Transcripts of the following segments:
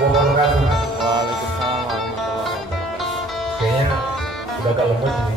wabarakatuh. Waalaikumsalam warahmatullahi wabarakatuh. Kayaknya udah agak lemes ini.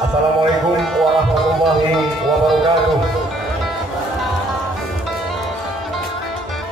Assalamualaikum warahmatullahi wabarakatuh.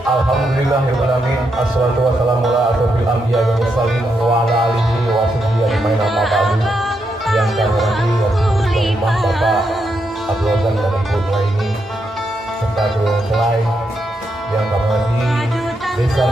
Alhamdulillahirrahmanirrahim Assalatu wassalamu ala asrafil anbiya wa mursalin Wa ala alihi wa sahbihi ajmain amma ba'du Yang kami hormati Rasulullah Imam Bapak Abdul Razak dan Ibu Nuraini Serta Dulung Selai Yang kami hormati Desa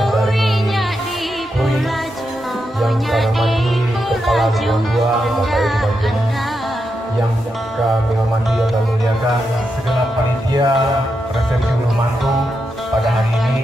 panitia Resepsi Gunung Mantu pada hari ini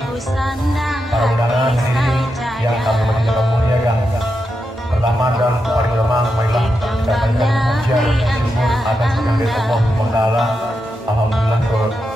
para undangan hadirin yang kami kami muliakan. Pertama dan paling utama, marilah kita panjatkan pujian syukur atas Allah Subhanahu wa taala. Alhamdulillah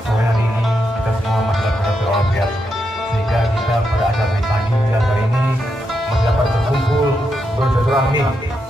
sore hari ini kita semua masih dapat berwalafiat sehingga kita pada acara pagi dan hari ini masih dapat berkumpul bersilaturahmi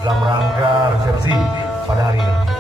dalam rangka resepsi pada hari ini.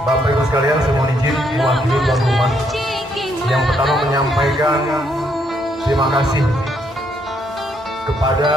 Bapak Ibu sekalian, semua izin mewakili tuan rumah yang pertama menyampaikan terima kasih kepada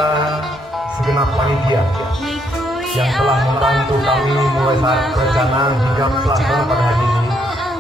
segenap panitia yang telah membantu kami mulai saat perencanaan hingga pelaksanaan pada hari ini.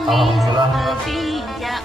Alhamdulillah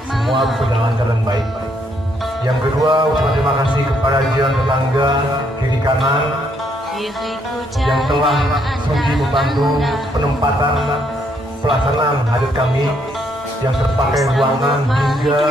semua berjalan dengan baik. Yang kedua, terima kasih kepada jiran tetangga kiri kanan yang telah sudi membantu penempatan pelaksanaan hajat kami yang terpakai ruangan hingga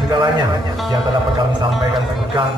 segalanya yang terdapat kami sampaikan sebutkan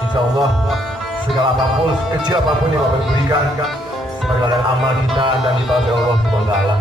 insya Allah segala apa pun kecil apa pun yang Bapak berikan sebagai ladang amal kita dan dibalas oleh Allah taala.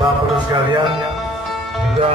Bapak sekalian juga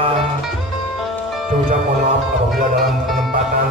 saya ucap mohon maaf apabila dalam penempatan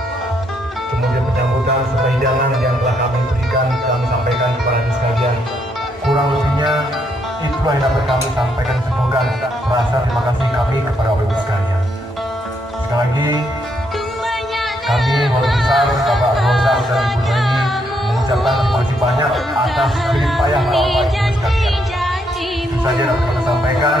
yang kami sampaikan.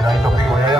Bila itu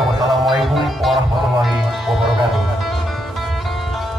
wassalamualaikum warahmatullahi wabarakatuh.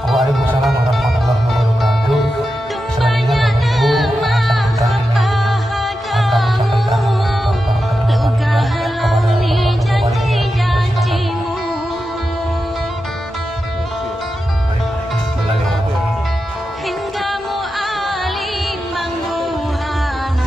Waalaikumsalam warahmatullahi wabarakatuh.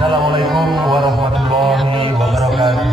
Assalamualaikum warahmatullahi wabarakatuh.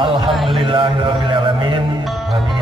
Alhamdulillahirrahmanirrahim Nabi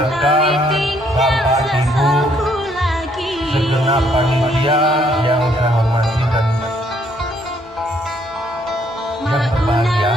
rekan-rekan, bapak ibu, segenap panitia yang saya hormati dan yang berbahagia.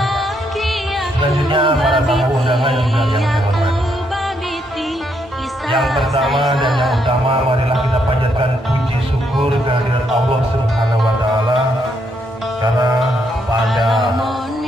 Selanjutnya para tamu undangan yang saya hormati. Yang pertama dan yang utama marilah kita panjatkan puji syukur kehadirat Allah Subhanahu wa taala karena pada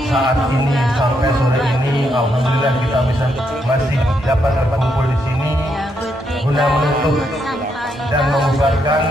saat ini sampai sore ini alhamdulillah kita bisa masih dapat berkumpul di sini guna menutup dan membubarkan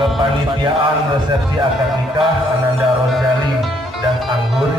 kepanitiaan resepsi akad nikah Ananda Rosali dan Anggur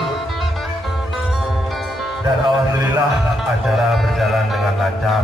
dan alhamdulillah acara berjalan dengan lancar.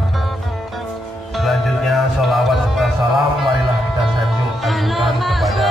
Selanjutnya sholawat serta salam marilah kita sanjung ajukan kepada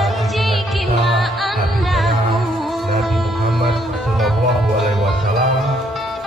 Nabi Muhammad Sallallahu Alaihi Wasallam.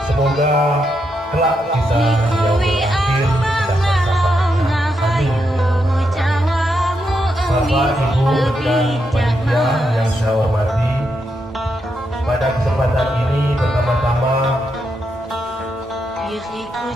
Semoga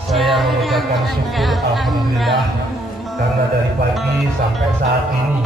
saya mengucapkan syukur Alhamdulillah karena dari pagi sampai saat ini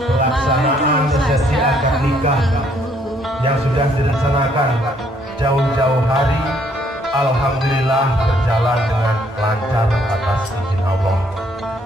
pelaksanaan resepsi akad nikah yang sudah direncanakan jauh-jauh hari Alhamdulillah berjalan dengan lancar atas izin Allah.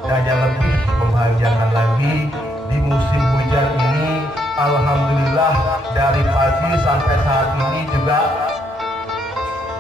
Dan yang lebih membahagiakan lagi di musim hujan ini Alhamdulillah dari pagi sampai saat ini juga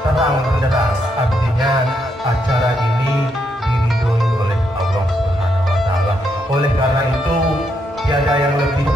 terang benderang artinya acara ini diridhoi oleh Allah Subhanahu wa taala. Oleh karena itu tiada yang lebih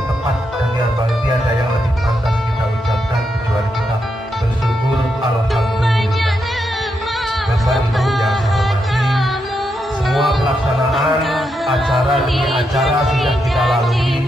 pelaksanaan acara demi acara sudah kita lalui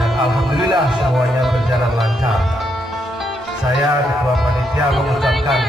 dan alhamdulillah semuanya berjalan lancar. Saya ketua panitia mengucapkan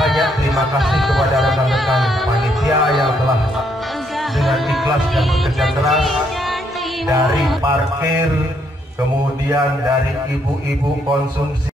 banyak terima kasih kepada rekan-rekan panitia yang telah dengan ikhlas dan bekerja keras dari parkir kemudian dari ibu-ibu konsumsi